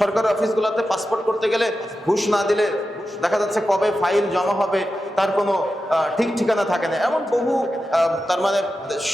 সরকারি অফিসগুলোতে পাসপোর্ট করতে গেলে ঘুষ না দিলে দেখা যাচ্ছে কবে ফাইল জমা হবে, তার কোনো ঠিক ঠিকানা থাকে না। এমন বহু তার মানে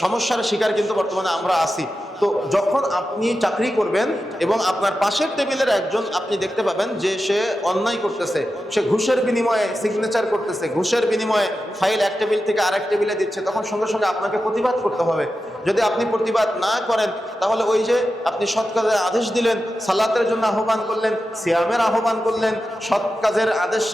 সমস্যার শিকার কিন্তু বর্তমানে আমরা আছি। তো যখন আপনি চাকরি করবেন এবং আপনার পাশের টেবিলের একজন আপনি দেখতে পাবেন যে সে অন্যায় করতেছে, সে ঘুষের বিনিময়ে সিগনেচার করতেছে, ঘুষের বিনিময়ে ফাইল এক টেবিল থেকে আরেক টেবিলে দিচ্ছে, তখন সঙ্গে সঙ্গে আপনাকে প্রতিবাদ করতে হবে। যদি আপনি প্রতিবাদ না করেন, তাহলে ওই যে আপনি সৎ কাজের আদেশ দিলেন, সালাতের জন্য আহ্বান করলেন, সিয়ামের আহ্বান করলেন, সৎ কাজের আদেশ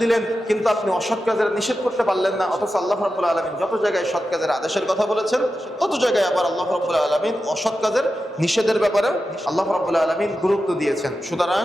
দিলেন, কিন্তু আপনি অসৎ কাজের নিষেধ করতে পারলেন না, অথচ আল্লাহ রাব্বুল আলমিন যত জায়গায় সৎ কাজের আদেশের কথা বলেছেন, তত জায়গায় আবার আল্লাহ রাব্বুল আলমিন অসৎ কাজের নিষেধের ব্যাপারে আল্লাহ রাব্বুল আলমিন গুরুত্ব দিয়েছেন। সুতরাং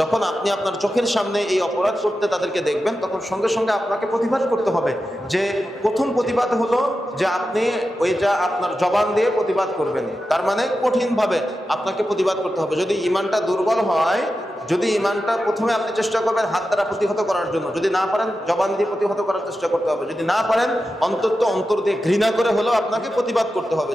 যখন আপনি আপনার চোখের সামনে এই অপরাধ করতে তাদেরকে দেখবেন, তখন সঙ্গে সঙ্গে আপনাকে প্রতিবাদ করতে হবে যে, প্রথম প্রতিবাদ হলো যে আপনি ওইটা আপনার জবান দিয়ে প্রতিবাদ করবেন। তার মানে কঠিনভাবে আপনাকে প্রতিবাদ করতে হবে। যদি ইমানটা দুর্বল হয়, যদি ইমানটা প্রথমে আপনি চেষ্টা করবেন হাত দ্বারা প্রতিহত করার জন্য, যদি না পারেন জবান দিয়ে প্রতিহত করার চেষ্টা করতে হবে। যদি না পারেন, অন্তত অন্তর দিয়ে ঘৃণা করে হলেও আপনাকে প্রতিবাদ করতে হবে।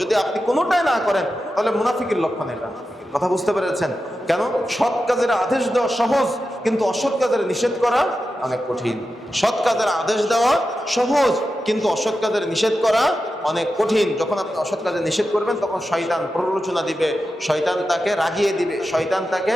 যদি আপনি কোনোটাই না করেন, তাহলে মুনাফিকের লক্ষণ এটা। কথা বুঝতে পেরেছেন? কেন? সৎ কাজের আদেশ দেওয়া সহজ, কিন্তু অসৎ কাজের নিষেধ করা অনেক কঠিন। সৎ কাজের আদেশ দেওয়া সহজ। কিন্তু অসৎ কাজের নিষেধ করা অনেক কঠিন। যখন আপনি অসৎ কাজে নিষেধ করবেন, তখন শয়তান প্ররোচনা দিবে, শয়তান তাকে রাগিয়ে দিবে, শয়তান তাকে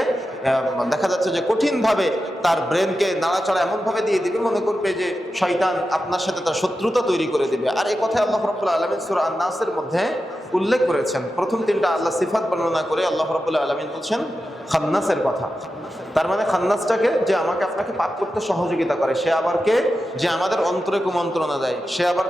দেখা যাচ্ছে যে কঠিনভাবে তার ব্রেনকে নাড়াচাড়া এমনভাবে দিয়ে দিবে, মনে করবে যে শয়তান আপনার সাথে তার শত্রুতা তৈরি করে দিবে। আর এই কথায় আল্লাহ রব্বুল্লাহ আলমিন সুর আন্নাসের মধ্যে উল্লেখ করেছেন। প্রথম তিনটা আল্লাহ সিফাত বর্ণনা করে আল্লাহ রব্বুল্লাহ আলমিন বলছেন, খান্নাসের কথা। তার মানে খান্নাসটাকে যে আমাকে আপনাকে পাপ করতে সহযোগিতা করে, সে আবার কে? যে আমাদের অন্তরে কুমন্ত্রণা দেয়, সে আবার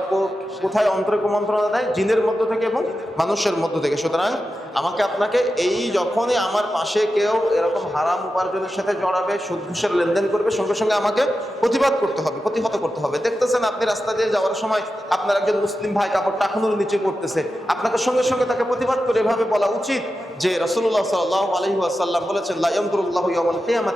কোথায় অন্তরে কুমন্ত্রণা দেয়? জিনের মধ্য থেকে এবং মানুষের মধ্য থেকে। সুতরাং আমাকে আপনাকে এই যখনই আমার পাশে কেউ এরকম হারাম উপার্জনের সাথে জড়াবে, সুদ ঘুষের লেনদেন করবে, সঙ্গে সঙ্গে আমাকে প্রতিবাদ করতে হবে, প্রতিহত করতে হবে। দেখতেছেন আপনি রাস্তা দিয়ে যাওয়ার সময় আপনার একজন মুসলিম ভাই কাপড় টাকানোর নিচে পড়তেছে। আপনাকে সঙ্গে সঙ্গে তাকে প্রতিবাদ করে এভাবে বলা উচিত যে রসুল্লাহ সাল্লাহ আলহি আসাল্লাম বলেছেন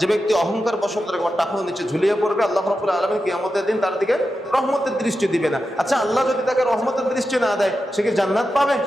যে ব্যক্তি অহংকার একবার টাকানোর নিচে ঝুলিয়ে পড়বে, আল্লাহ রাব্বুল আলামিন কিয়ামতের দিন তার দিকে রহমতের দৃষ্টি দিবে না। আচ্ছা আল্লাহ যদি তাকে রহমতের দৃষ্টি না দেয়, সে কি জান্নাত পাবে?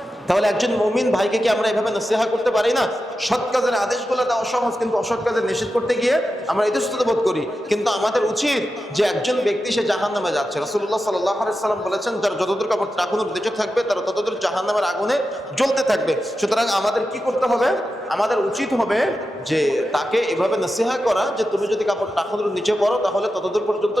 তাহলে একজন মমিন ভাইকে কি আমরা এভাবে নসিহা করতে পারি না? সৎ কাজের আদেশগুলো দেওয়া সহজ, কিন্তু অসৎ কাজের নিষেধ করতে গিয়ে আমরা ইতস্তত বোধ করি। কিন্তু আমাদের উচিত যে একজন ব্যক্তি সে জাহান নামে যাচ্ছে রসুল্লাহ সাল্লাহ সাল্লাম বলেছেন, যার যতদূর কাপড় টাকুনোর বেঁচে থাকবে, তারা ততদূর জাহান নামের আগুনে জ্বলতে থাকবে। সুতরাং আমাদের কি করতে হবে? আমাদের উচিত হবে যে তাকে এভাবে নসিহা করা যে তুমি যদি কাপড় টাকুনোর নিচে পড়ো তাহলে ততদূর পর্যন্ত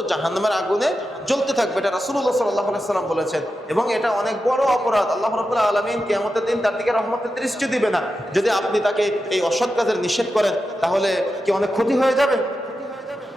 জাহান্নামের আগুনে জ্বলতে থাকবে। এটা রাসুল্লাহ সাল্লাহ সাল্লাম বলেছেন। এবং এটা অনেক বড় অপরাধ। আল্লাহ রবুল্লাহ আলমিন কেমতের দিন তার দিকে রহমতের দৃষ্টি দিবে না। যদি আপনি তাকে এই অসৎ কাজের নিষেধ করেন, তাহলে কি অনেক ক্ষতি হয়ে যাবে?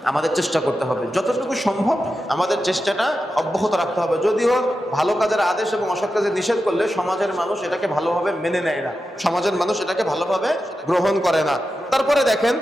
আমাদের চেষ্টা করতে হবে। যতটুকু সম্ভব আমাদের চেষ্টাটা অব্যাহত রাখতে হবে। যদিও ভালো কাজের আদেশ এবং অসৎ কাজে নিষেধ করলে সমাজের মানুষ এটাকে ভালোভাবে মেনে নেয় না। সমাজের মানুষ এটাকে ভালোভাবে গ্রহণ করে না। তারপরে দেখেন